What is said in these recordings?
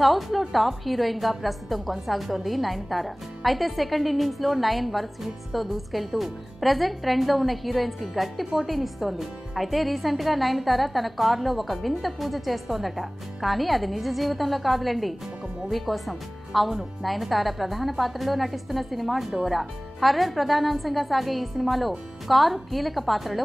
సౌత్లో టాప్ హీరోయిన్గా ప్రస్తుతం కొనసాగుతోంది నయనతార. అయితే సెకండ్ ఇన్నింగ్స్లో నయన్ వరుస హిట్స్తో దూసుకెళ్తూ ప్రజెంట్ ట్రెండ్లో ఉన్న హీరోయిన్స్కి గట్టి పోటీనిస్తోంది. అయితే రీసెంట్గా నయనతార తన కారులో ఒక వింత పూజ చేస్తోందట. కానీ అది నిజ జీవితంలో కాదులేండి ఒక మూవీ కోసం. అవును నయనతార ప్రధాన పాత్రలో నటిస్తున్న సినిమా డోరా. హర్రర్ ప్రధానాంశంగా సాగే ఈ సినిమాలో కారు కీలక పాత్రలో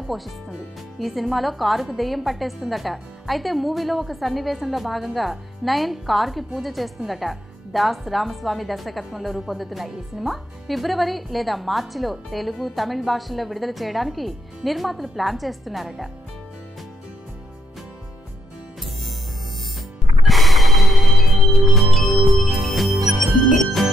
పోషిస్తుంది. ఈ సినిమాలో కారుకు దెయ్యం పట్టేస్తుందట. అయితే మూవీలో ఒక సన్నివేశంలో భాగంగా నయన్ కారుకి పూజ చేస్తుందట. దాస్ రామస్వామి దర్శకత్వంలో రూపొందుతున్న ఈ సినిమా ఫిబ్రవరి లేదా మార్చిలో తెలుగు తమిళ భాషల్లో విడుదల చేయడానికి నిర్మాతలు ప్లాన్ చేస్తున్నారట.